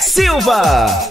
Silva.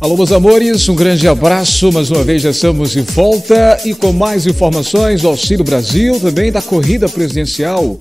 Alô, meus amores, um grande abraço. Mais uma vez já estamos de volta e com mais informações do Auxílio Brasil, também da corrida presidencial.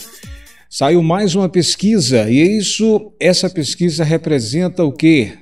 Saiu mais uma pesquisa e isso, essa pesquisa representa o quê?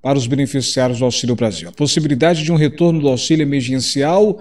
Para os beneficiários do Auxílio Brasil. A possibilidade de um retorno do auxílio emergencial,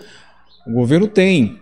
o governo tem.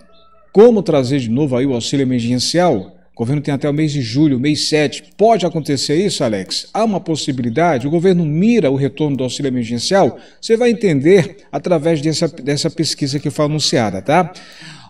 Como trazer de novo aí o auxílio emergencial? O governo tem até o mês de julho, mês 7. Pode acontecer isso, Alex? Há uma possibilidade? O governo mira o retorno do auxílio emergencial? Você vai entender através dessa, dessa pesquisa que foi anunciada, tá?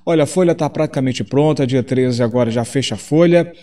Olha, a folha está praticamente pronta, dia 13 agora já fecha a folha.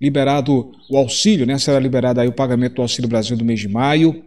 Liberado o auxílio, né? Será liberado aí o pagamento do Auxílio Brasil do mês de maio.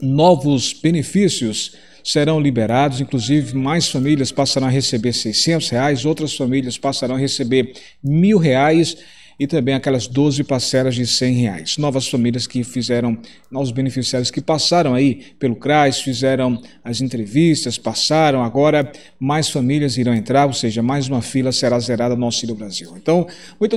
Novos benefícios serão liberados, inclusive mais famílias passarão a receber 600 reais, outras famílias passarão a receber mil reais e também aquelas 12 parcelas de 100 reais. Novas famílias que fizeram, novos beneficiários que passaram aí pelo CRAS, fizeram as entrevistas, passaram, agora mais famílias irão entrar, ou seja, mais uma fila será zerada no Auxílio Brasil. Então, muita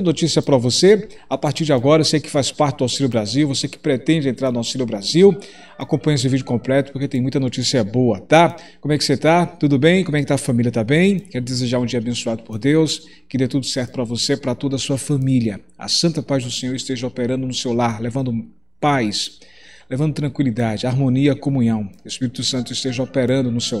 notícia para você. A partir de agora, você que faz parte do Auxílio Brasil, você que pretende entrar no Auxílio Brasil, acompanhe esse vídeo completo porque tem muita notícia boa, tá? Como é que você tá? Tudo bem? Como é que tá a família? Tá bem? Quero desejar um dia abençoado por Deus, que dê tudo certo para você, para toda a sua família. A santa paz do Senhor esteja operando no seu lar, levando paz, levando tranquilidade, harmonia, comunhão. O Espírito Santo esteja operando no seu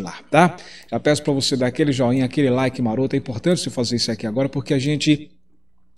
lar, tá? Já peço para você dar aquele joinha, aquele like maroto. É importante você fazer isso aqui agora porque a gente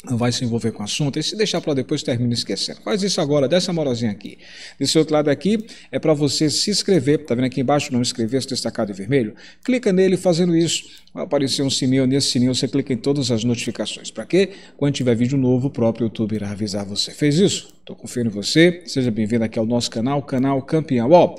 não vai se envolver com o assunto, e se deixar para depois termina esquecendo. Faz isso agora, dessa moralzinha aqui. Desse outro lado aqui é para você se inscrever, tá vendo aqui embaixo, não inscrever, se destacado em vermelho? Clica nele, fazendo isso, vai aparecer um sininho, nesse sininho você clica em todas as notificações. Para quê? Quando tiver vídeo novo, o próprio YouTube irá avisar você. Fez isso? Estou confiando em você, seja bem-vindo aqui ao nosso canal, canal Campeão. Ó,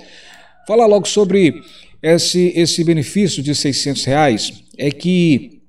falar logo sobre esse, esse benefício de 600 reais, é que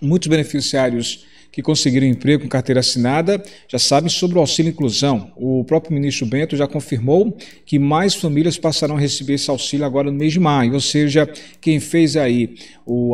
muitos beneficiários que conseguiram emprego com carteira assinada já sabem sobre o auxílio inclusão. O próprio ministro Bento já confirmou que mais famílias passarão a receber esse auxílio agora no mês de maio, ou seja, quem fez aí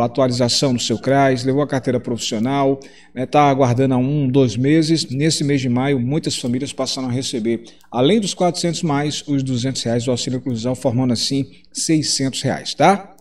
a atualização no seu CRAS, levou a carteira profissional, está né, tá aguardando há um, dois meses, nesse mês de maio muitas famílias passaram a receber, além dos 400 mais, os 200 reais do auxílio inclusão, formando assim 600 reais, tá?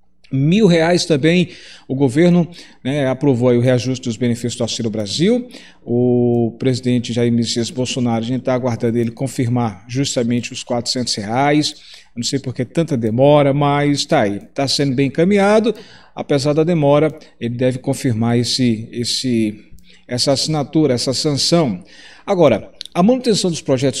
Mil reais também o governo né, aprovou o reajuste dos benefícios do Auxílio Brasil. O presidente Jair Messias Bolsonaro, a gente está aguardando ele confirmar justamente os 400 reais. Não sei por que tanta demora, mas está aí. Está sendo bem encaminhado. Apesar da demora, ele deve confirmar esse, esse, essa assinatura, essa sanção. Agora, a manutenção dos projetos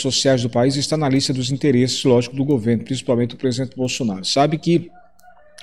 sociais do país está na lista dos interesses, lógico, do governo, principalmente do presidente Bolsonaro. Sabe que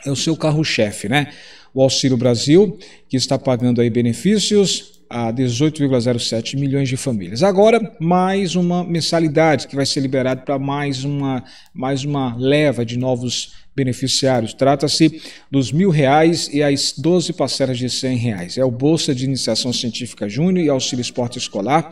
é o seu carro-chefe, né? O Auxílio Brasil, que está pagando aí benefícios a 18,07 milhões de famílias. Agora, mais uma mensalidade que vai ser liberada para mais uma, mais uma leva de novos beneficiários. Trata-se dos mil reais e as 12 parcelas de 100 reais. É o Bolsa de Iniciação Científica Júnior e Auxílio Esporte Escolar,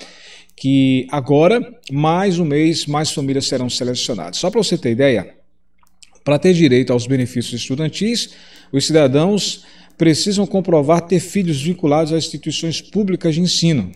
que agora, mais um mês, mais famílias serão selecionadas. Só para você ter ideia, para ter direito aos benefícios estudantis, os cidadãos precisam comprovar ter filhos vinculados a instituições públicas de ensino.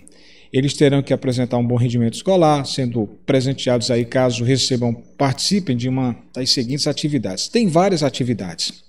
Eles terão que apresentar um bom rendimento escolar, sendo presenteados aí caso recebam, participem de uma das seguintes atividades. Tem várias atividades.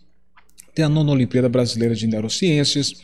Tem a nona Olimpíada Brasileira de Neurociências,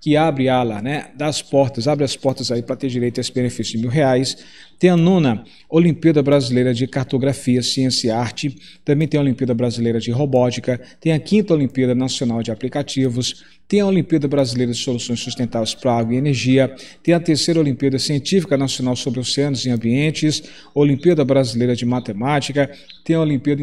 que abre ala, né, das portas, abre as portas aí para ter direito a esse benefício de mil reais. Tem a nona Olimpíada Brasileira de Cartografia, Ciência e Arte. Também tem a Olimpíada Brasileira de Robótica. Tem a quinta Olimpíada Nacional de Aplicativos. Tem a Olimpíada Brasileira de Soluções Sustentáveis para Água e Energia. Tem a terceira Olimpíada Científica Nacional sobre Oceanos e Ambientes. Olimpíada Brasileira de Matemática. Tem a Olimpíada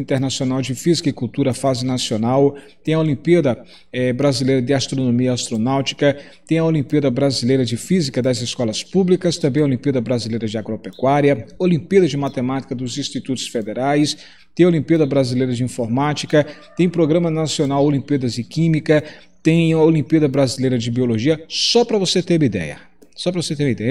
Internacional de Física e Cultura Fase Nacional. Tem a Olimpíada eh, Brasileira de Astronomia e Astronáutica. Tem a Olimpíada Brasileira de Física das Escolas Públicas. Também a Olimpíada Brasileira de Agropecuária Agropecuária, Olimpíada de Matemática dos Institutos Federais, tem Olimpíada Brasileira de Informática, tem Programa Nacional Olimpíadas de Química, tem a Olimpíada Brasileira de Biologia, só para você ter uma ideia. Só para você ter uma ideia.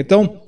Então,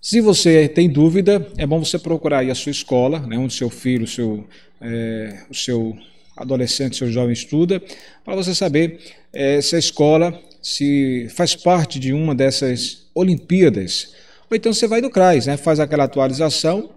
se você tem dúvida, é bom você procurar aí a sua escola, né, onde seu filho, seu, é, o seu adolescente, seu jovem estuda, para você saber é, se a escola se faz parte de uma dessas Olimpíadas ou então você vai no CRAS, né? faz aquela atualização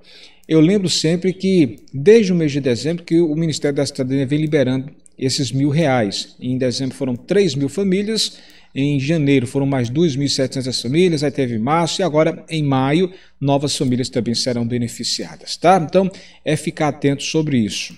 eu lembro sempre que, desde o mês de dezembro, que o Ministério da Cidadania vem liberando esses mil reais. Em dezembro foram 3 mil famílias, em janeiro foram mais 2.700 famílias, aí teve março e agora em maio novas famílias também serão beneficiadas, tá? Então é ficar atento sobre isso.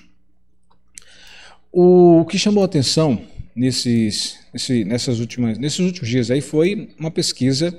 O que chamou atenção nesses, nesse, nessas últimas, nesses últimos dias aí foi uma pesquisa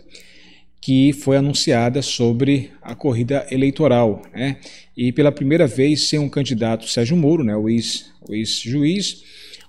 que foi anunciada sobre a corrida eleitoral, né? E pela primeira vez sem um candidato Sérgio Moro, né, o ex-juiz,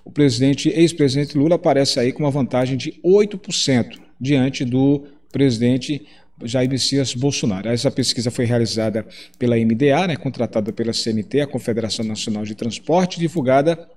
o presidente, ex-presidente Lula aparece aí com uma vantagem de 8% diante do presidente Jair Messias Bolsonaro. Essa pesquisa foi realizada pela MDA, né, contratada pela CNT, a Confederação Nacional de Transporte, divulgada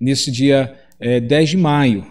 nesse dia é, eh, 10 de maio,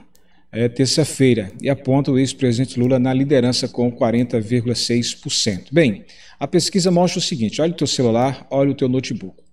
é, terça-feira, e aponta o ex-presidente Lula na liderança com 40,6%. Bem, a pesquisa mostra o seguinte: olha o teu celular, olha o teu notebook,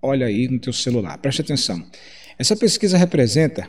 olha aí no teu celular, preste atenção. Essa pesquisa representa.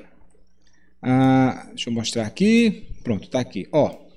Ah, deixa eu mostrar aqui. Pronto, está aqui. Ó,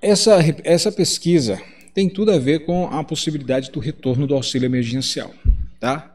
essa, essa pesquisa tem tudo a ver com a possibilidade do retorno do auxílio emergencial. Tá?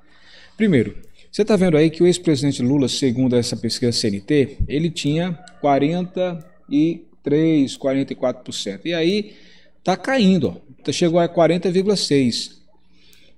Primeiro, você está vendo aí que o ex-presidente Lula, segundo essa pesquisa CNT, ele tinha 43, 44%. E aí está caindo, ó. chegou a 40,6%.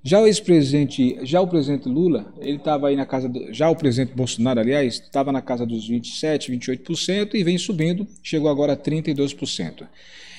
Já o ex-presidente, já o presidente Lula, ele estava aí na casa, do, já o presidente Bolsonaro, aliás, estava na casa dos 27, 28% e vem subindo, chegou agora a 32%.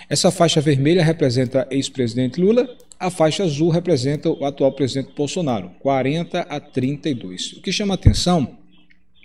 Essa faixa vermelha representa ex-presidente Lula, a faixa azul representa o atual presidente Bolsonaro, 40 a 32. O que chama atenção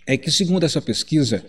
é que, segundo essa pesquisa,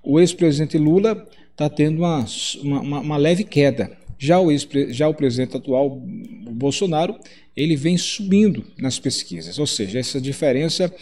o ex-presidente Lula está tendo uma, uma, uma leve queda. Já o, já o presidente atual, Bolsonaro, ele vem subindo nas pesquisas, ou seja, essa diferença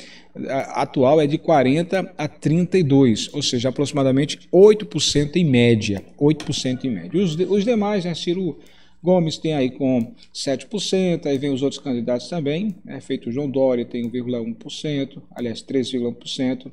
atual é de 40 a 32, ou seja, aproximadamente 8% em média, 8% em média. Os, os demais, né, Ciro Gomes tem aí com 7%, aí vem os outros candidatos também, é feito o João Dória tem 1,1%, aliás 3,1%,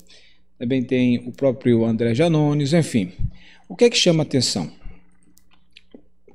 também tem o próprio André Janones, enfim. O que é que chama atenção?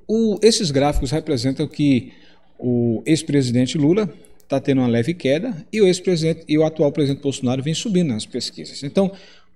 O, esses gráficos representam que o ex-presidente Lula está tendo uma leve queda e o ex-presidente e o atual presidente Bolsonaro vem subindo nas pesquisas. Então,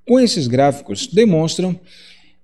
com esses gráficos demonstram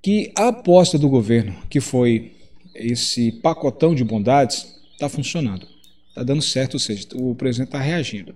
que a aposta do governo, que foi esse pacotão de bondades, está funcionando, está dando certo, ou seja, o presidente está reagindo.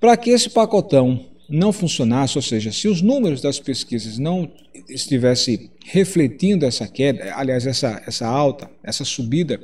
Para que esse pacotão não funcionasse, ou seja, se os números das pesquisas não estivessem refletindo essa queda, aliás, essa, essa alta, essa subida,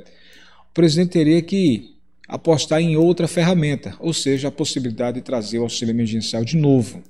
o presidente teria que apostar em outra ferramenta, ou seja, a possibilidade de trazer o auxílio emergencial de novo.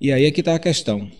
E aí é que está a questão.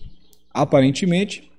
Aparentemente,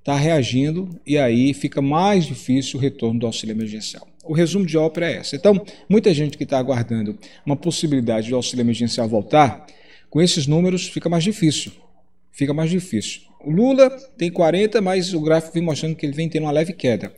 está reagindo e aí fica mais difícil o retorno do auxílio emergencial. O resumo de ópera é essa. Então, muita gente que está aguardando uma possibilidade do auxílio emergencial voltar, com esses números fica mais difícil. Fica mais difícil. O Lula tem 40, mas o gráfico vem mostrando que ele vem tendo uma leve queda.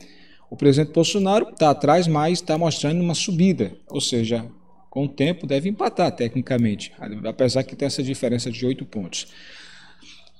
O presidente Bolsonaro está atrás, mas está mostrando uma subida, ou seja, com o tempo deve empatar tecnicamente, apesar que tem essa diferença de oito pontos.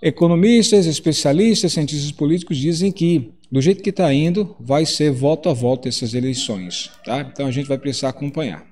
Economistas, especialistas, cientistas políticos dizem que, do jeito que está indo, vai ser voto a voto essas eleições. Tá? Então a gente vai precisar acompanhar.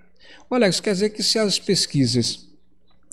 O Alex, quer dizer que se as pesquisas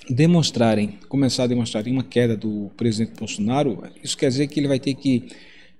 demonstrarem, começar a demonstrarem uma queda do presidente Bolsonaro, isso quer dizer que ele vai ter que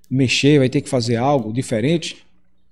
mexer, vai ter que fazer algo diferente?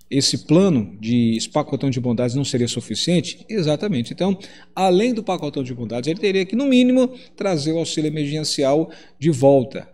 Esse plano de pacotão de bondades não seria suficiente? Exatamente. Então, além do pacotão de bondades, ele teria que, no mínimo, trazer o auxílio emergencial de volta.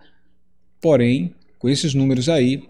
Porém, com esses números aí,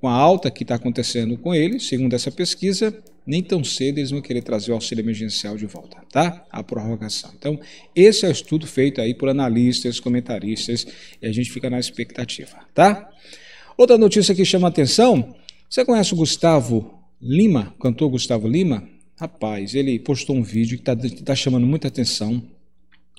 com a alta que está acontecendo com ele, segundo essa pesquisa, nem tão cedo eles vão querer trazer o auxílio emergencial de volta, tá? A prorrogação. Então, esse é o estudo feito aí por analistas, comentaristas, e a gente fica na expectativa, tá? Outra notícia que chama atenção você conhece o Gustavo Lima, o cantor Gustavo Lima? Rapaz, ele postou um vídeo que está tá chamando muita atenção.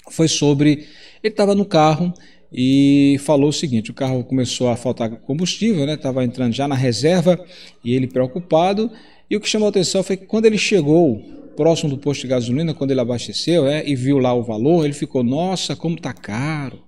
Foi sobre. Ele estava no carro e falou o seguinte: o carro começou a faltar combustível, né? Estava entrando já na reserva e ele preocupado. E o que chamou a atenção foi que quando ele chegou próximo do posto de gasolina, quando ele abasteceu é, e viu lá o valor, ele ficou: Nossa, como tá caro!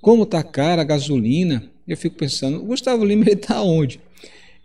Como tá cara a gasolina! Eu fico pensando: o Gustavo Lima ele está onde?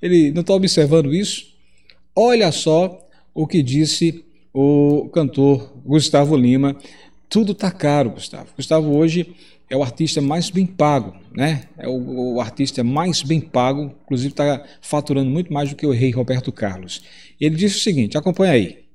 Ele não está observando isso? Olha só o que disse o cantor Gustavo Lima. Tudo tá caro, Gustavo. Gustavo hoje é o artista mais bem pago, né? É o, o artista mais bem pago, inclusive está faturando muito mais do que o rei Roberto Carlos. Ele disse o seguinte: acompanha aí.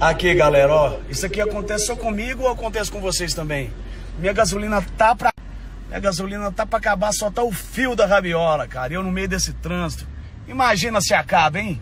Aqui, galera, ó, isso aqui acontece só comigo ou acontece com vocês também? Minha gasolina tá pra. Minha gasolina tá pra acabar, só tá o fio da rabiola, cara. Eu no meio desse trânsito. Imagina se acaba, hein?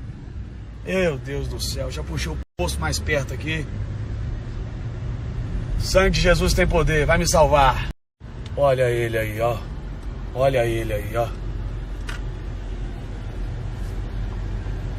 Meu Deus do céu, já puxei o posto mais perto aqui. Sangue de Jesus tem poder, vai me salvar. Olha ele aí, ó. Olha ele aí, ó.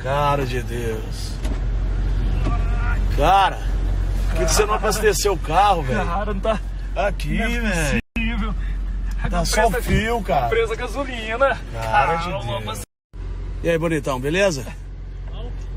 Cara de Deus. Cara, por que você não abasteceu o carro, velho? Cara, não tá. Aqui, é velho. Tá só fio, cara. Presa gasolina. Cara de Ah, Deus. E aí, bonitão, beleza?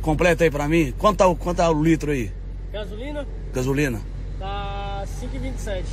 Completa aí pra mim. Quanto tá, o- quanto tá o litro aí? Gasolina Gasolina? tá 5,27.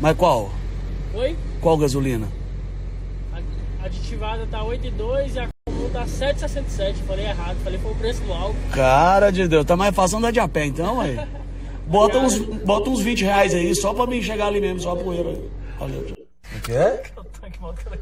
Mas qual? Oi? Qual gasolina? A aditivada tá 8,2 e a comum tá 7,67. Falei errado, falei foi o preço do álcool. Cara de Deus, tá mais fácil andar de a pé então, aí. Bota uns, bota uns 20 reais aí, só pra mim chegar ali mesmo, só a poeira. Olha. O que é?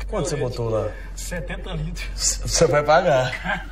Quanto você botou lá? 70 litros. Você vai pagar.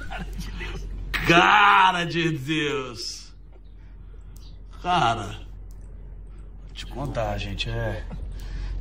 Cara de Deus. Cara. Vou te contar, gente. É.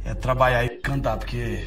É trabalhar e cantar, porque.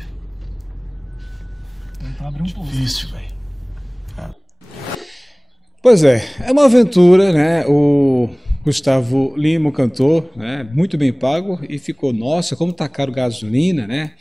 Então abrir um posto. Difícil, velho. Pois é, é uma aventura, né? O Gustavo Lima, o cantor, né? Muito bem pago e ficou, nossa, como tá caro gasolina, né?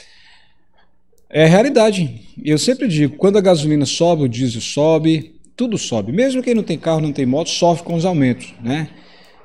É realidade. Eu sempre digo, quando a gasolina sobe, o diesel sobe, tudo sobe. Mesmo quem não tem carro, não tem moto, sofre com os aumentos, né?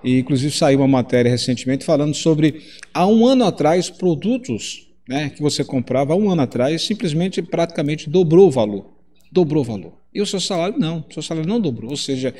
E inclusive saiu uma matéria recentemente falando sobre há um ano atrás produtos, né, que você comprava há um ano atrás simplesmente praticamente dobrou o valor, dobrou o valor. E o seu salário não, o seu salário não dobrou, ou seja,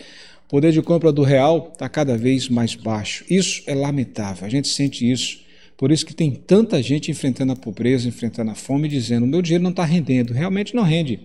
o poder de compra do real está cada vez mais baixo. Isso é lamentável, a gente sente isso. Por isso que tem tanta gente enfrentando a pobreza, enfrentando a fome, dizendo: meu dinheiro não está rendendo. Realmente não rende.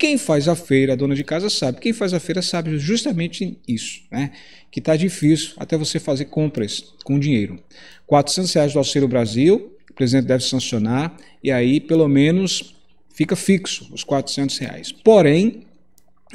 Quem faz a feira, a dona de casa sabe. Quem faz a feira sabe justamente isso, né? Que está difícil até você fazer compras com dinheiro. 400 reais do Auxílio Brasil, o presidente deve sancionar, e aí pelo menos fica fixo os 400 reais. Porém,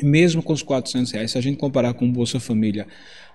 mesmo com os 400 reais, se a gente comparar com o Bolsa Família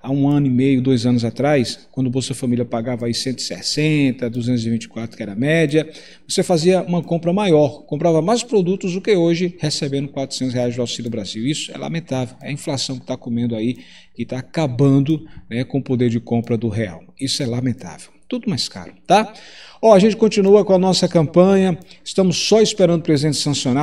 há um ano e meio, dois anos atrás, quando o Bolsa Família pagava aí 160, 224, que era a média, você fazia uma compra maior, comprava mais produtos do que hoje, recebendo 400 reais do Auxílio Brasil. Isso é lamentável, é a inflação que está comendo aí, que está acabando né, com o poder de compra do real. Isso é lamentável. Tudo mais caro, tá? Ó, a gente continua com a nossa campanha. Estamos só esperando o presidente sancionar.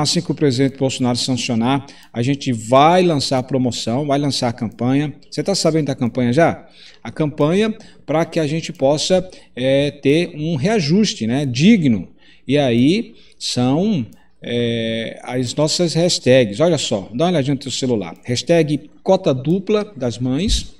Assim que o presidente Bolsonaro sancionar, a gente vai lançar a promoção, vai lançar a campanha. Você está sabendo da campanha já? A campanha para que a gente possa é, ter um reajuste né, digno. E aí são é, as nossas hashtags. Olha só, dá uma olhadinha no teu celular. Hashtag cota dupla das mães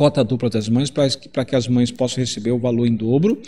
cota dupla das mães para que as mães possam receber o valor em dobro.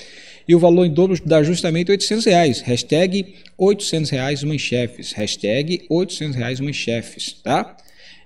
E o valor em dobro dá justamente 800 reais. Hashtag 800 reais mães chefes. Hashtag 800 reais mães chefes, tá?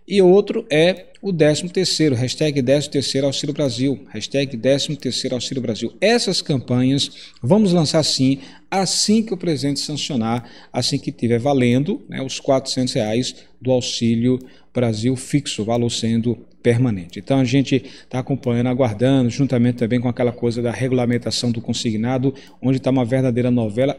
E outro é o 13 terceiro, hashtag 13 terceiro Auxílio Brasil, hashtag 13 terceiro Auxílio Brasil. Essas campanhas vamos lançar sim, assim que o presidente sancionar, assim que estiver valendo né, os 400 reais do Auxílio Brasil fixo, valor sendo permanente. Então a gente está acompanhando, aguardando, juntamente também com aquela coisa da regulamentação do consignado, onde está uma verdadeira novela.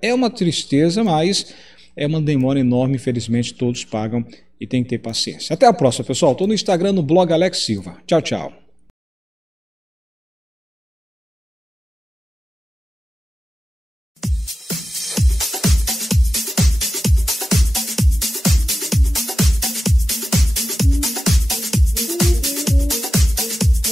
É uma tristeza, mas é uma demora enorme, infelizmente todos pagam e tem que ter paciência. Até a próxima, pessoal. Estou no Instagram, no blog Alex Silva. Tchau, tchau.